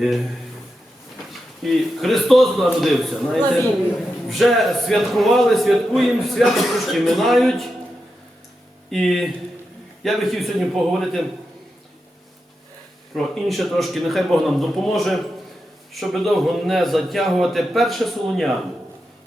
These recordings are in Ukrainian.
Е, І Христос народився. Знаєте, вже святкували, святкуємо, свято трошки минають. І я би хотів сьогодні поговорити про інше трошки, нехай Бог нам допоможе, щоб довго не затягувати. Перше Солонян,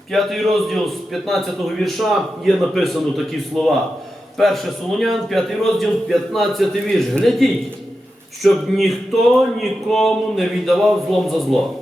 п'ятий розділ з 15-го вірша є написано такі слова. Перше Солонян, п'ятий розділ, 15 вірш. Глядіть, щоб ніхто нікому не віддавав злом за зло.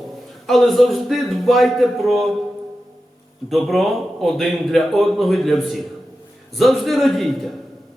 Але завжди дбайте про добро один для одного і для всіх. Завжди радійте,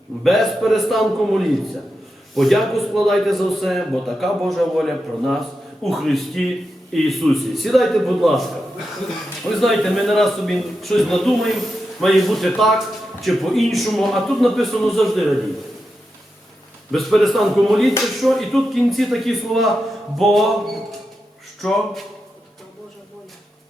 без перестанку моліться. Подяку складайте за все, бо така Божа воля про нас у Христі Ісусі. Сідайте, будь ласка. Ви знаєте, ми не раз собі щось надумаємо, має бути так чи по-іншому, а тут написано завжди радійте. Без перестанку моліться, що? І тут в кінці такі слова, бо що?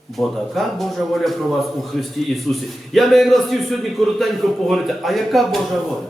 Бо така Божа воля про вас у Христі Ісусі. Я би якраз хотів сьогодні коротенько поговорити, а яка Божа воля?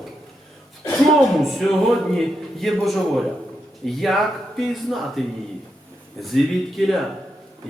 В чому сьогодні є Божа воля? Як пізнати її? Звідкіля?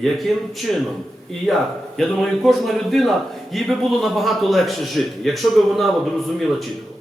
Яким чином? І як? Я думаю, кожна людина, їй би було набагато легше жити, якщо б вона розуміла чітко.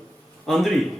Андрій,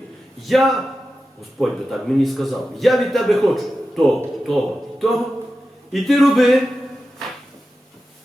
я, Господь би так мені сказав, я від тебе хочу того, того і того. І ти роби.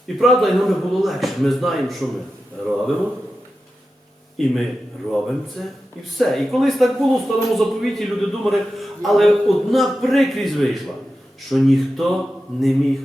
І правда, і нам було легше. Ми знаємо, що ми робимо. І ми робимо це, і все. І колись так було в старому заповіті, люди думали, але одна прикрість вийшла, що ніхто не міг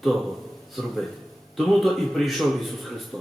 того зробити. Тому то і прийшов Ісус Христос.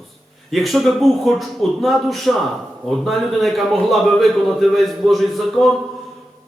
Якщо би був хоч одна душа, одна людина, яка могла би виконати весь Божий закон,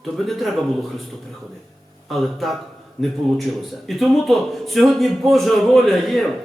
то би не треба було Христу приходити. Але так не вийшло. І тому то сьогодні Божа воля є.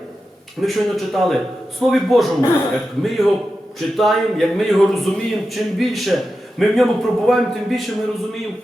Ми щойно читали в Слові Божому, як ми його читаємо, як ми його розуміємо, чим більше ми в ньому пробуваємо, тим більше ми розуміємо,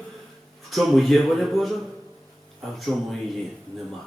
в чому є воля Божа, а в чому її нема.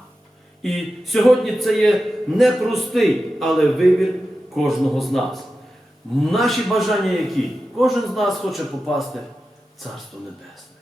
І сьогодні це є непростий, але вибір кожного з нас. Наші бажання які? Кожен з нас хоче попасти в Царство Небесне.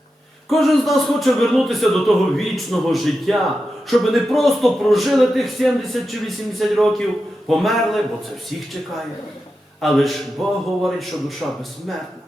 Кожен з нас хоче вернутися до того вічного життя, щоб не просто прожили тих 70 чи 80 років, померли, бо це всіх чекає. Але ж Бог говорить, що душа безсмертна.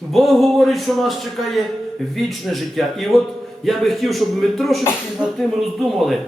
Бог говорить, що нас чекає вічне життя. І от я би хотів, щоб ми трошечки над тим роздумали.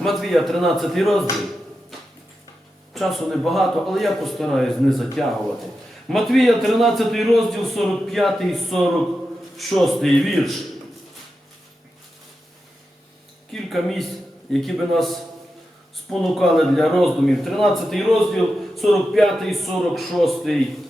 Матвія 13 розділ. Часу небагато, але я постараюсь не затягувати. Матвія 13 розділ 45 46 вірш. Кілька місць, які би нас спонукали для роздумів. 13 розділ, 45 46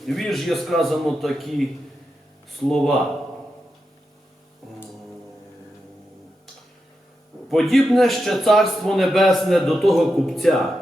вірш є сказано такі слова. Подібне ще царство небесне до того купця,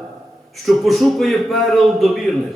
що пошукує перел добірних,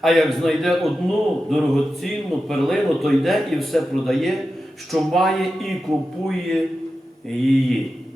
а як знайде одну дорогоцінну перлину, то йде і все продає, що має, і купує її.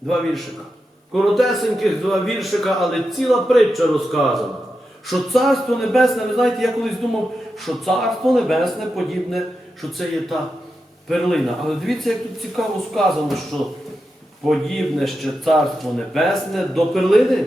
Два віршика. Коротесеньких два віршика, але ціла притча розказана. Що царство небесне, ви знаєте, я колись думав, що царство небесне подібне, що це є та перлина. Але дивіться, як тут цікаво сказано, що подібне ще царство небесне до перлини,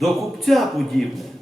до купця подібне.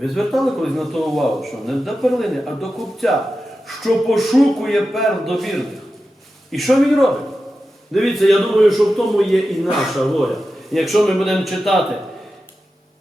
Ви звертали колись на то увагу, що не до перлини, а до купця, що пошукує перл довірних. І що він робить? Дивіться, я думаю, що в тому є і наша воля. Якщо ми будемо читати,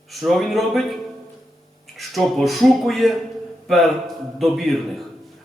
що він робить? Що пошукує пер добірних.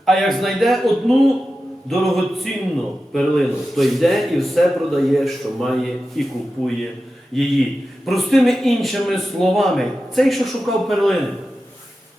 А як знайде одну дорогоцінну перлину, то йде і все продає, що має, і купує її. Простими іншими словами, цей, що шукав перлини.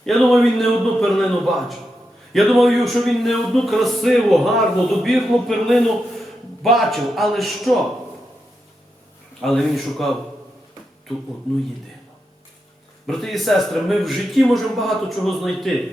Я думаю, він не одну перлину бачив. Я думаю, що він не одну красиву, гарну, добірну перлину бачив. Але що? Але він шукав ту одну єдину. Брати і сестри, ми в житті можемо багато чого знайти.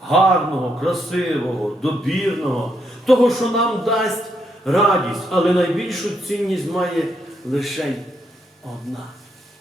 Гарного, красивого, добірного, того, що нам дасть радість, але найбільшу цінність має лише одна.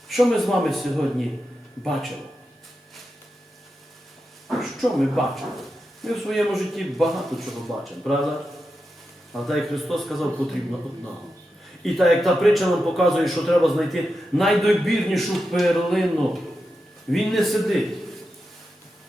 Що ми з вами сьогодні бачили? Що ми бачимо? Ми в своєму житті багато чого бачимо, правда? А так як Христос сказав, потрібна одна. І так як та притча нам показує, що треба знайти найдобірнішу перлину. Він не сидить.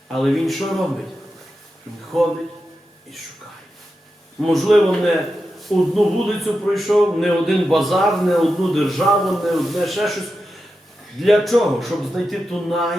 Але він що робить? Він ходить і шукає. Можливо, не одну вулицю пройшов, не один базар, не одну державу, не одне ще щось. Для чого? Щоб знайти ту най,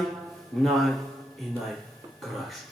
най і найкращу.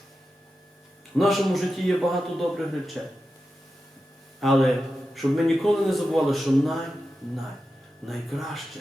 В нашому житті є багато добрих речей. Але щоб ми ніколи не забували, що най, най, найкраще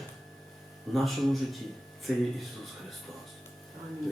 в нашому житті це є Ісус Христос.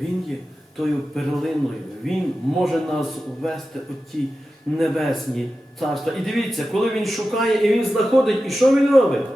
Він є тою перлиною, Він може нас ввести у ті небесні царства. І дивіться, коли він шукає і він знаходить, і що він робить?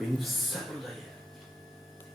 Він все продає.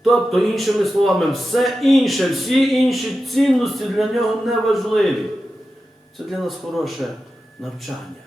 Тобто, іншими словами, все інше, всі інші цінності для нього не важливі. Це для нас хороше навчання.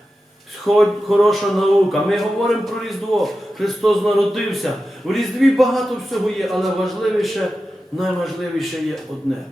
Хороша наука. Ми говоримо про Різдво. Христос народився. В Різдві багато всього є, але важливіше, найважливіше є одне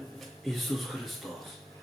Ісус Христос.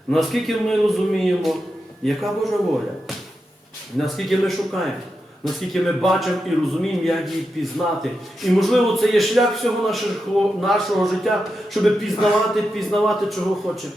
Наскільки ми розуміємо, яка Божа воля, наскільки ми шукаємо, наскільки ми бачимо і розуміємо, як її пізнати. І можливо, це є шлях всього нашого, нашого життя, щоб пізнавати, пізнавати, чого хоче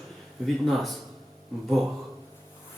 від нас Бог.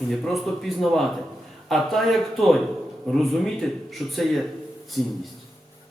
І не просто пізнавати, а та як той, розуміти, що це є цінність.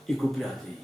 І купляти її.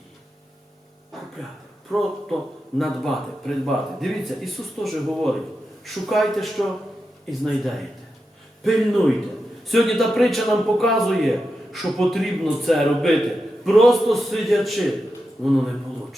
Купляти. Просто надбати, придбати. Дивіться, Ісус теж говорить: шукайте що і знайдете. Пильнуйте. Сьогодні та притча нам показує, що потрібно це робити. Просто сидячи, воно не вийде.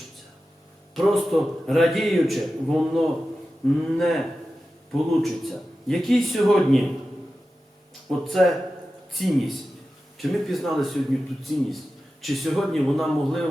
Просто радіючи, воно не вийде. Який сьогодні оце цінність? Чи ми пізнали сьогодні ту цінність? Чи сьогодні вона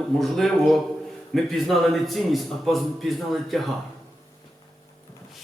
можливо, ми пізнали не цінність, а пізнали тягар?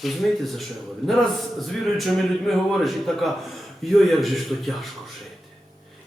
Розумієте, за що я говорю? Не раз з віруючими людьми говориш і така, йой, як же ж то тяжко жити.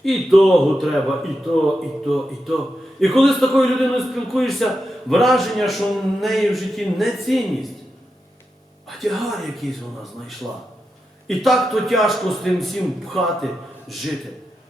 І того треба, і то, і то, і то. І коли з такою людиною спілкуєшся, враження, що в неї в житті не цінність, а тягар якийсь вона знайшла. І так то тяжко з тим всім пхати, жити.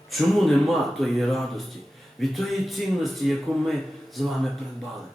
Чому нема тої радості, від тої цінності, яку ми з вами придбали?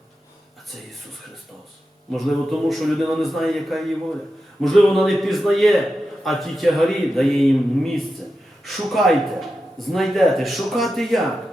А це Ісус Христос. Можливо, тому що людина не знає, яка її воля. Можливо, вона не пізнає, а ті тягарі дає їм місце. Шукайте, знайдете. Шукати як?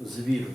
З вірою.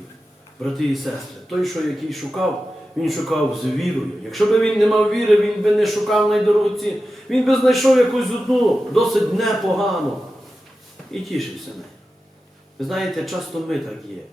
Брати і сестри, той, що який шукав, він шукав з вірою. Якщо б він не мав віри, він би не шукав найдорогоці. Він би знайшов якусь одну, досить непогану. І тішився нею. Ви знаєте, часто ми так є.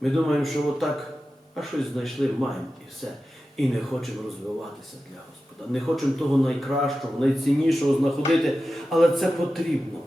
Ми думаємо, що отак, а щось знайшли, маємо і все. І не хочемо розвиватися для Господа. Не хочемо того найкращого, найціннішого знаходити, але це потрібно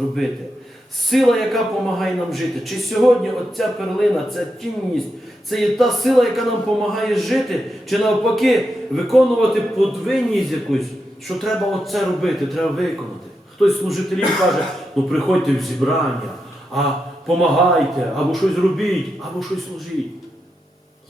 робити. Сила, яка допомагає нам жити. Чи сьогодні оця перлина, ця цінність, це є та сила, яка нам допомагає жити, чи навпаки виконувати подвинність якусь, що треба оце робити, треба виконати. Хтось служителів каже, ну приходьте в зібрання, а помагайте, або щось робіть, або щось служіть.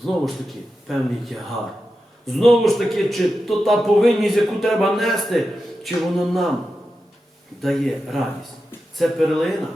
Знову ж таки, певний тягар. Знову ж таки, чи то та повинність, яку треба нести, чи воно нам дає радість. Це перлина,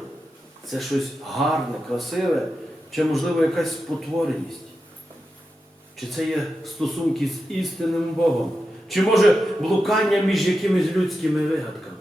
це щось гарне, красиве, чи, можливо, якась спотвореність. Чи це є стосунки з істинним Богом? Чи може блукання між якимись людськими вигадками?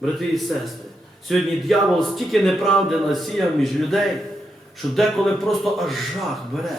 Брати і сестри, сьогодні дьявол стільки неправди насіяв між людей, що деколи просто аж жах бере.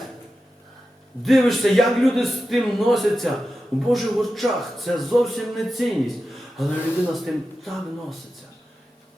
Дивишся, як люди з тим носяться у Божих очах. Це зовсім не цінність. Але людина з тим так носиться.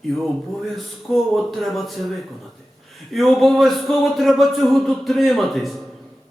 І обов'язково треба це виконати. І обов'язково треба цього дотриматись.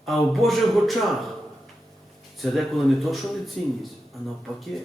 А в Божих очах це деколи не то, що не цінність, а навпаки,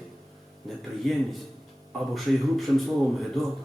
неприємність або ще й грубшим словом гидота.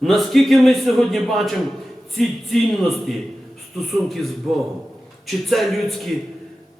Наскільки ми сьогодні бачимо ці цінності стосунки з Богом? Чи це людські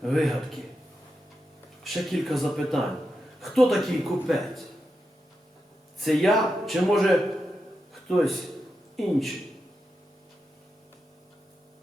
вигадки? Ще кілька запитань. Хто такий купець? Це я чи може хтось інший?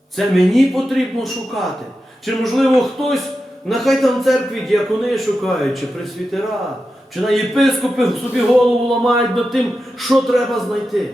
Це мені потрібно шукати. Чи, можливо, хтось, нехай там церкві діакони шукають, чи пресвітера, чи на єпископи собі голову ламають над тим, що треба знайти.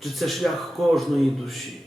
Чи це шлях кожної душі?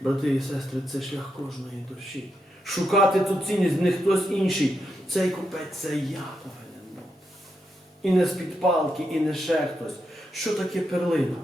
Брати і сестри, це шлях кожної душі. Шукати ту цінність не хтось інший. Цей купець це я повинен бути. І не з-під палки, і не ще хтось. Що таке перлина?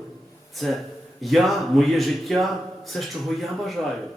Це я, моє життя, все, чого я бажаю.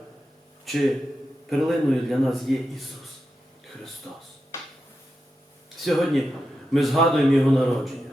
Чи перлиною для нас є Ісус Христос? Сьогодні ми згадуємо Його народження.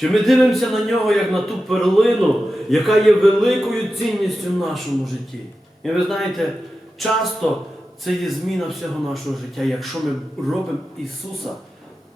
Чи ми дивимося на нього як на ту перлину, яка є великою цінністю в нашому житті? І ви знаєте, часто це є зміна всього нашого життя, якщо ми робимо Ісуса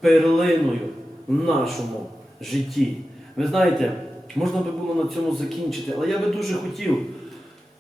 перлиною в нашому житті. Ви знаєте, можна би було на цьому закінчити, але я би дуже хотів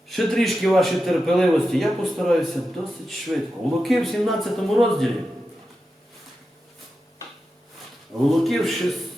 ще трішки вашої терпеливості. Я постараюся досить швидко. У Луки в 17 розділі. У Луки в шес- в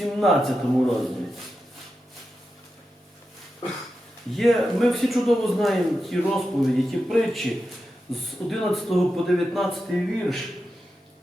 17 розділі. Є, ми всі чудово знаємо ті розповіді, ті притчі з 11 по 19 вірш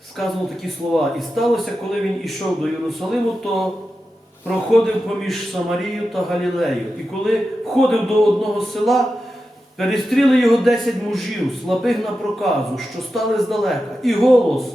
сказано такі слова. І сталося, коли він ішов до Єрусалиму, то проходив поміж Самарією та Галілею. І коли входив до одного села, перестріли його десять мужів, слабих на проказу, що стали здалека. І голос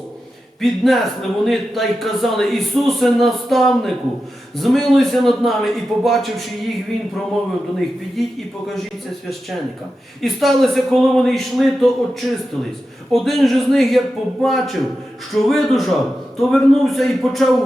піднесли вони та й казали: Ісусе, наставнику, змилуйся над нами. І, побачивши їх, він промовив до них: Підіть і покажіться священникам. І сталося, коли вони йшли, то очистились. Один же з них, як побачив, що видужав, то вернувся і почав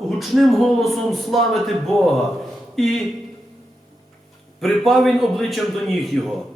гучним голосом славити Бога. І припав він обличчям до ніг його,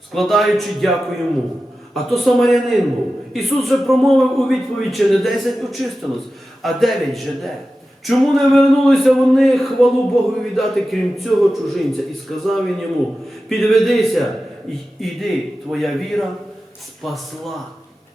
складаючи дяку йому. А то самарянин був. Ісус же промовив у відповідь, чи не десять очистилось, а дев'ять же де. Чому не вернулися вони хвалу Богу віддати, крім цього чужинця? І сказав він йому: підведися, і іди, твоя віра спасла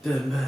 тебе.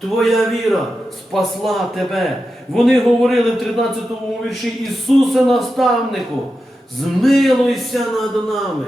Твоя віра спасла тебе. Вони говорили в 13 му вірші Ісусе наставнику, змилуйся над нами.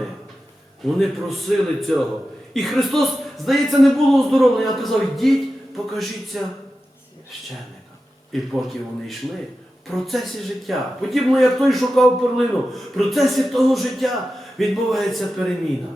Вони просили цього. І Христос, здається, не було оздоровлення, а казав, йдіть, покажіться священникам. І поки вони йшли, в процесі життя, подібно як той шукав перлину, в процесі того життя відбувається переміна.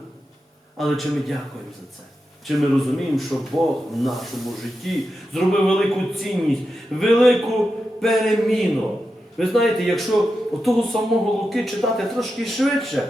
Але чи ми дякуємо за це? Чи ми розуміємо, що Бог в нашому житті зробив велику цінність, велику переміну? Ви знаєте, якщо того самого Луки читати трошки швидше,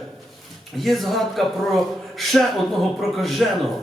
є згадка про ще одного прокаженого.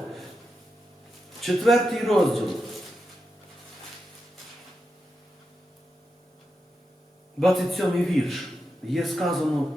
Четвертий розділ. 27 вірш. Є сказано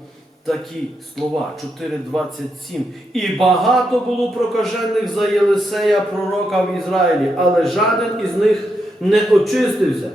такі слова 4.27. І багато було прокажених за Єлисея, пророка в Ізраїлі, але жаден із них не очистився,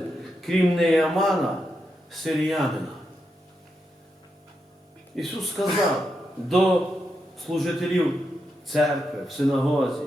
крім Неямана, сиріянина. Ісус сказав до служителів церкви в синагозі.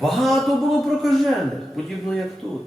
Багато було прокажених, подібно як тут.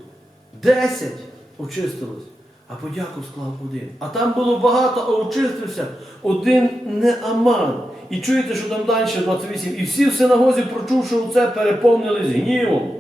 Десять очистилось, а подяку склав один. А там було багато, а очистився один не Аман. І чуєте, що там далі 28. І всі в синагозі, прочувши це, переповнились гнівом.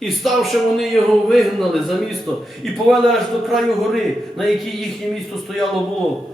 І ставши вони його вигнали за місто і повели аж до краю гори, на якій їхнє місто стояло було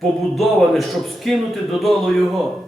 побудоване, щоб скинути додолу його.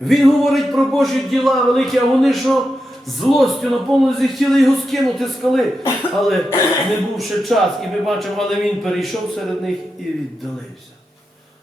Він говорить про Божі діла великі, а вони що злостю наповнилися і хотіли його скинути з скали. Але не був ще час, і ми бачимо, але він перейшов серед них і віддалився.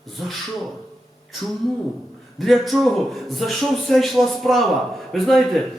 За що? Чому? Для чого? За що вся йшла справа? Ви знаєте,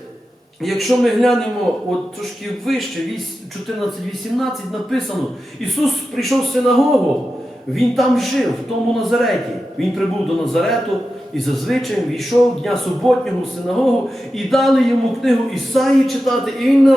якщо ми глянемо от трошки вище, 14-18 написано, Ісус прийшов в синагогу, Він там жив, в тому Назареті. Він прибув до Назарету і зазвичай війшов дня суботнього в синагогу і дали йому книгу Ісаї читати. І він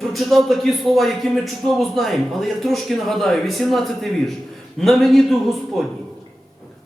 прочитав такі слова, які ми чудово знаємо. Але я трошки нагадаю, 18 вірш. На мені дух Господній.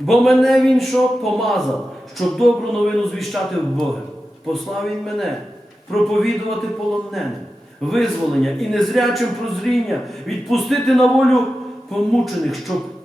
Бо мене він що помазав, щоб добру новину звіщати в Бога. Послав він мене проповідувати полоненим, визволення і незрячим прозріння, відпустити на волю помучених, щоб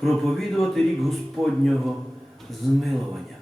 проповідувати рік Господнього змилування.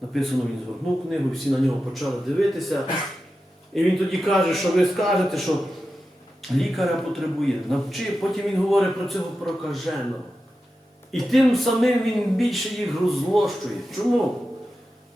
Написано, він згорнув книгу, всі на нього почали дивитися. І він тоді каже, що ви скажете, що лікаря потребує, навчи. Потім він говорить про цього прокаженого. І тим самим він більше їх розлощує. Чому?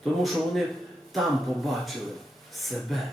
Тому що вони там побачили себе.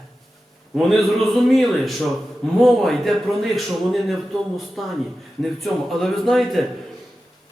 Вони зрозуміли, що мова йде про них, що вони не в тому стані, не в цьому. Але ви знаєте,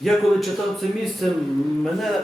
я коли читав це місце, мене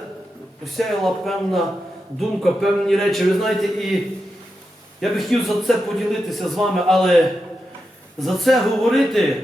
посяяла певна думка, певні речі. Ви знаєте, і я би хотів за це поділитися з вами, але за це говорити,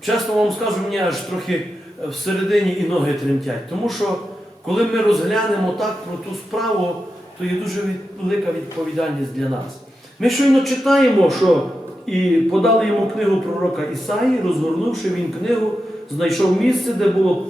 чесно вам скажу, мені аж трохи всередині і ноги тремтять. Тому що коли ми розглянемо так про ту справу, то є дуже велика відповідальність для нас. Ми щойно читаємо, що і подали йому книгу пророка Ісаї, розгорнувши він книгу, знайшов місце, де було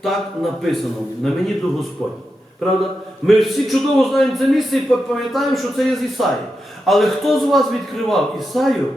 так написано на мені до Господь. Правда? Ми всі чудово знаємо це місце і пам'ятаємо, що це є з Ісаї. Але хто з вас відкривав Ісаю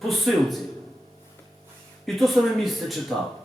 по силці? І то саме місце читав.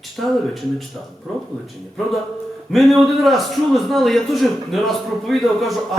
Читали ви чи не читали? Пробували чи ні? Правда? Ми не один раз чули, знали, я теж не раз проповідав, кажу, а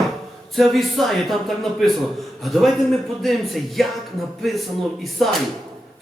це в Ісаї, там так написано. А давайте ми подивимося, як написано в Ісаї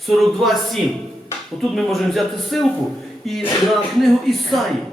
42.7. Отут ми можемо взяти ссылку і на книгу Ісаї.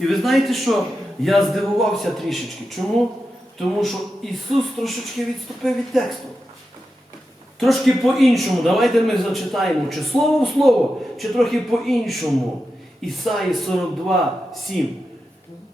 І ви знаєте що? Я здивувався трішечки. Чому? Тому що Ісус трошечки відступив від тексту. Трошки по-іншому. Давайте ми зачитаємо, чи слово в слово, чи трохи по-іншому. Ісаї 42, 7.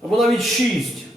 Або навіть 6.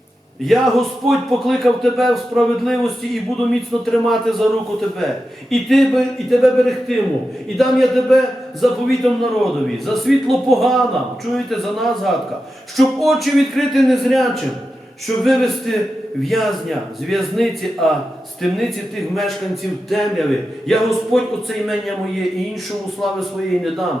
Я, Господь, покликав тебе в справедливості і буду міцно тримати за руку тебе, і, тебе, і тебе берегтиму, і дам я тебе заповітом народові, за світло поганам, чуєте, за нас згадка, щоб очі відкрити незрячим, щоб вивести в'язня з в'язниці, а з темниці тих мешканців темряви. Я Господь оце імення моє, і іншому слави своєї не дам,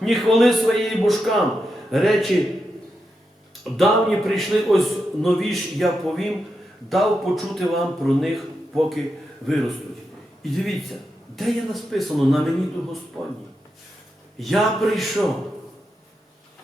ні хвали своєї божкам. Речі Давні прийшли ось нові ж я повім, дав почути вам про них, поки виростуть. І дивіться, де є написано на мені до Господні. Я прийшов.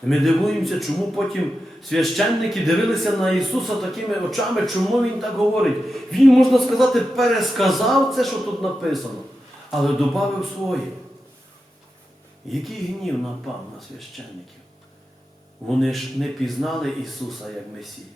Ми дивуємося, чому потім священники дивилися на Ісуса такими очами, чому Він так говорить. Він, можна сказати, пересказав це, що тут написано, але додав своє. Який гнів напав на священників? Вони ж не пізнали Ісуса як Месію.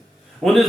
Вони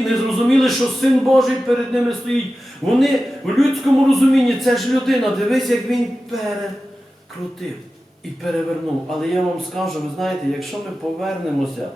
не зрозуміли, що Син Божий перед ними стоїть. Вони в людському розумінні, це ж людина, дивись, як він перекрутив і перевернув. Але я вам скажу, ви знаєте, якщо ми повернемося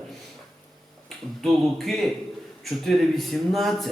до Луки 4,18,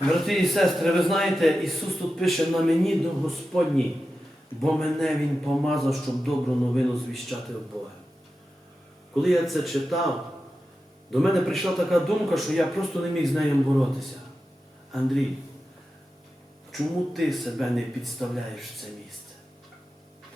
брати і сестри, ви знаєте, Ісус тут пише на мені до Господній, бо мене Він помазав, щоб добру новину звіщати в Бога. Коли я це читав, до мене прийшла така думка, що я просто не міг з нею боротися. Андрій, чому ти себе не підставляєш в це місце?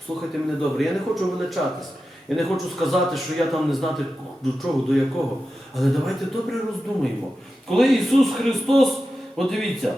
Слухайте мене добре, я не хочу величатись. Я не хочу сказати, що я там не знати до чого, до якого. Але давайте добре роздумаємо. Коли Ісус Христос, от дивіться,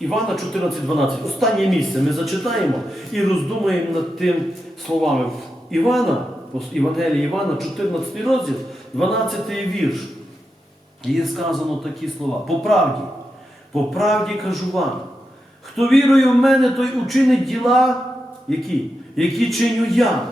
Івана 14.12, останнє місце ми зачитаємо і роздумаємо над тим словами. Івана, Євангелія Івана, 14 розділ, 12 вірш. Є сказано такі слова. По правді, по правді кажу вам, хто вірує в мене, той учинить діла, які? Які чиню я.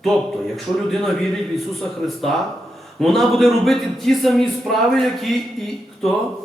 Тобто, якщо людина вірить в Ісуса Христа, вона буде робити ті самі справи, які і хто?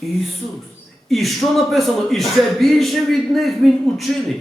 Ісус. І що написано? І ще більше від них Він учинить.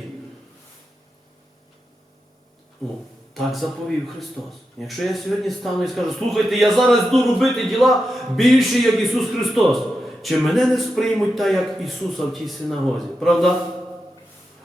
Ну, так заповів Христос. Якщо я сьогодні стану і скажу, слухайте, я зараз йду робити діла більше, як Ісус Христос, чи мене не сприймуть так, як Ісуса в тій синагозі? Правда?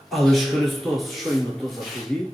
Але ж Христос щойно то заповів.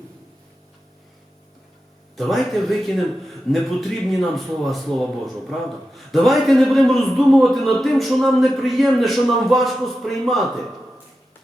Давайте викинемо непотрібні нам слова Слова Божого, правда? Давайте не будемо роздумувати над тим, що нам неприємне, що нам важко сприймати.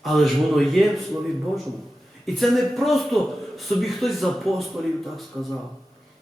Але ж воно є в Слові Божому. І це не просто собі хтось з апостолів так сказав.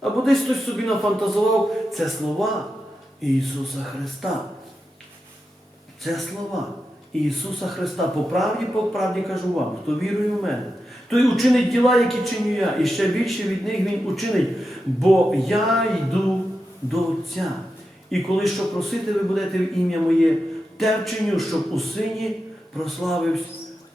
Або десь хтось собі нафантазував. Це слова Ісуса Христа. Це слова Ісуса Христа. По правді, по правді кажу вам, хто вірує в мене, той учинить діла, які чиню я, і ще більше від них він учинить, бо я йду до Отця. І коли що просити ви будете в ім'я моє, те вчиню, щоб у сині прославився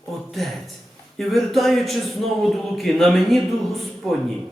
Отець. І вертаючись знову до Луки, на мені дух Господній,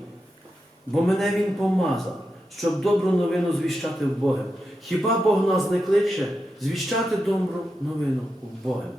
бо мене Він помазав, щоб добру новину звіщати в Богом. Хіба Бог нас не кличе звіщати добру новину в Богом?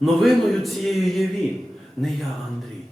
Новиною цією є Він, не я, Андрій.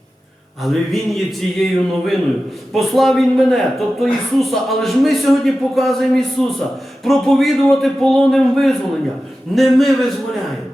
Але Він є цією новиною. Послав Він мене, тобто Ісуса, але ж ми сьогодні показуємо Ісуса, проповідувати полоним визволення. Не ми визволяємо.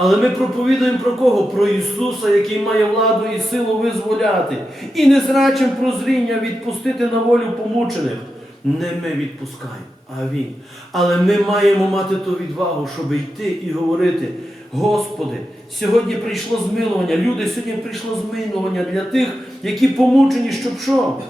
Але ми проповідуємо про кого? Про Ісуса, який має владу і силу визволяти, і незрачим прозріння відпустити на волю помучених. Не ми відпускаємо, а Він. Але ми маємо мати ту відвагу, щоб йти і говорити: Господи, сьогодні прийшло змилування. Люди, сьогодні прийшло змилування для тих, які помучені, щоб що?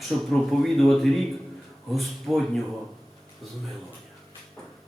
Щоб проповідувати рік Господнього змилування.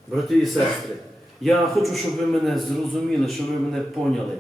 Брати і сестри, я хочу, щоб ви мене зрозуміли, щоб ви мене поняли.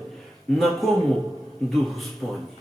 На кому Дух Господній?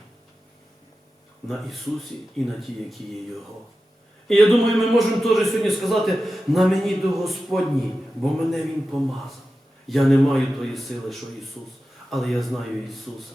На Ісусі і на ті, які є Його. І я думаю, ми можемо теж сьогодні сказати, на мені Дух Господній, бо мене Він помазав. Я не маю тої сили, що Ісус, але я знаю Ісуса.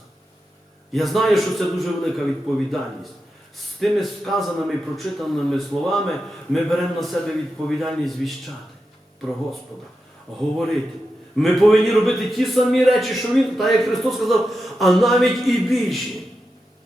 Я знаю, що це дуже велика відповідальність. З тими сказаними прочитаними словами ми беремо на себе відповідальність віщати про Господа, говорити. Ми повинні робити ті самі речі, що Він, так як Христос сказав, а навіть і більші.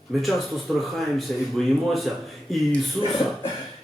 Ми часто страхаємося і боїмося, і Ісуса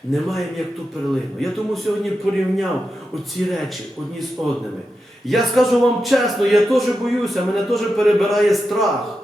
не маємо як ту перлину. Я тому сьогодні порівняв оці речі одні з одними. Я скажу вам чесно, я теж боюся, мене теж перебирає страх.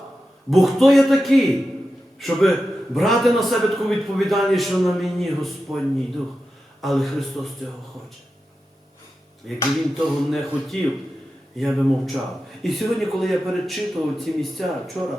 Бо хто я такий, щоб брати на себе таку відповідальність, що на мені Господній Дух, але Христос цього хоче. Якби Він того не хотів, я би мовчав. І сьогодні, коли я перечитував ці місця вчора,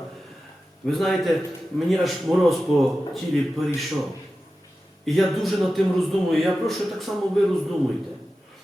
ви знаєте, мені аж мороз по тілі перейшов. І я дуже над тим роздумую. Я прошу, так само ви роздумуйте.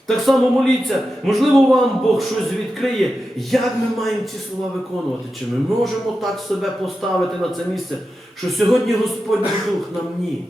Так само моліться, можливо, вам Бог щось відкриє. Як ми маємо ці слова виконувати? Чи ми можемо так себе поставити на це місце, що сьогодні Господній Дух на мені?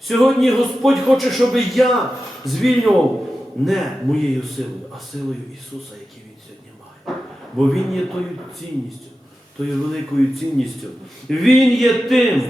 Сьогодні Господь хоче, щоб я звільнював не моєю силою, а силою Ісуса, який Він сьогодні має. Бо Він є тою цінністю, тою великою цінністю. Він є тим,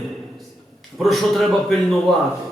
про що треба пильнувати.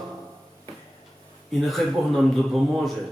І нехай Бог нам допоможе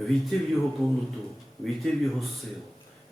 війти в Його повноту, війти в Його силу,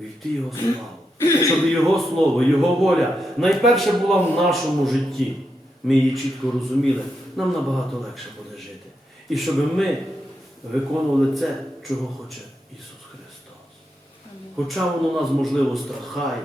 війти в Його славу, щоб Його слово, Його воля найперше була в нашому житті. Ми її чітко розуміли, нам набагато легше буде жити. І щоб ми виконували це, чого хоче Ісус Христос. Хоча воно нас, можливо, страхає,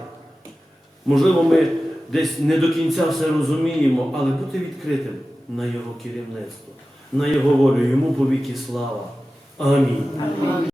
можливо, ми десь не до кінця все розуміємо, але бути відкритим на Його керівництво, на Його волю, йому повіки слава. 阿弥。